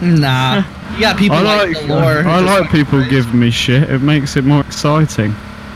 Nah, you got people I like, like Delore. I like people giving me shit. It makes it more exciting.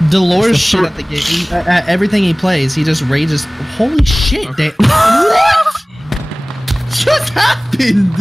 Delore's the shit at the game. He, at, everything he plays, he just rages. Holy shit! They, what just happened?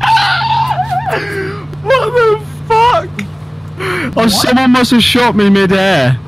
Oh, what the fuck? Oh, someone must have shot me mid-air.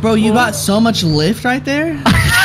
Bro, you got so much lift right there.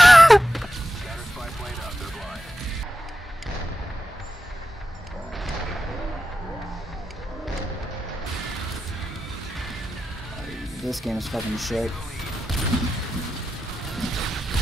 This game is fucking shit.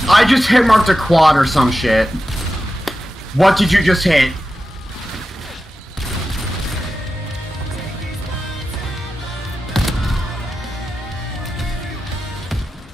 I just hit marked a quad or some shit. What did you just hit?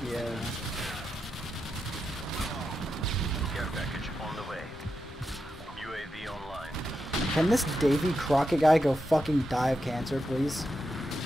Yeah. Care package on the way. UAV online. Can this Davy Crockett guy go fucking die of cancer, please?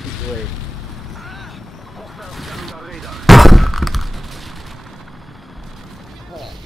He's great.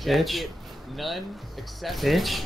Bitch. None accessible. Bitch.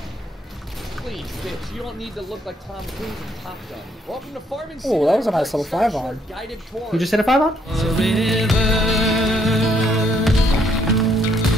Please, bitch, you don't need to look like Tom Cruise in Top Gun. Welcome to Farming Oh, that was a nice little five on. Guided tour. You just hit a five on?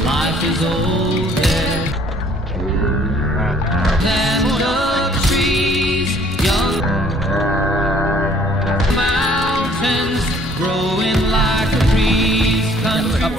Life is older than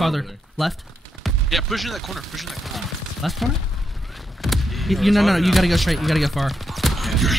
farther, left, Yeah, push in that corner. Push in that corner. left corner. You, you no no no. You gotta go straight. You gotta go far.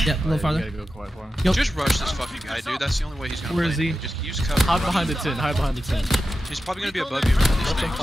Yeah, a little farther. go quite far. Yo. Just rush this fucking guy, dude. That's the only way he's gonna Where play. is he? Just use cover. Hide behind the him. tin. Hide behind the tin. He's probably gonna be above you. He's gonna be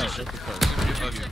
above you.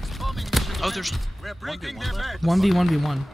Oh, there's one v one left. One v one v one.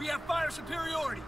We have fire superiority.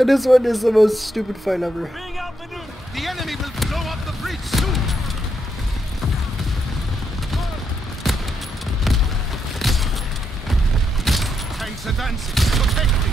And this one is the most stupid fight ever. The enemy will blow up the bridge soon. Tanks. Protect me.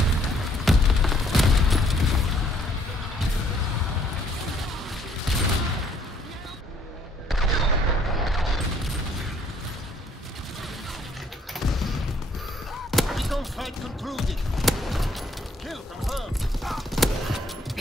Fight concluded.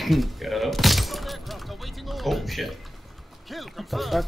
Orders. Oh shit. Kill confirmed.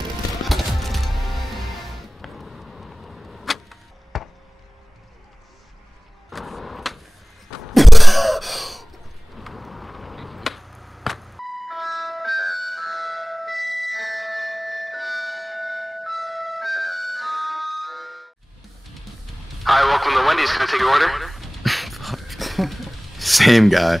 Hi, welcome to Wendy's. Can I take your order? Same guy.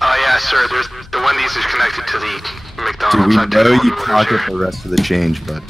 Uh, yeah, sir. There's the Wendy's is connected to the McDonald's. Dude, we I know you pocket here. the rest of the change, but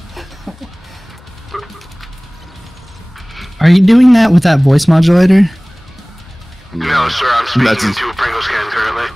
Are you doing that with that voice modulator? No, sir. I'm speaking That's his- into a Pringles can currently.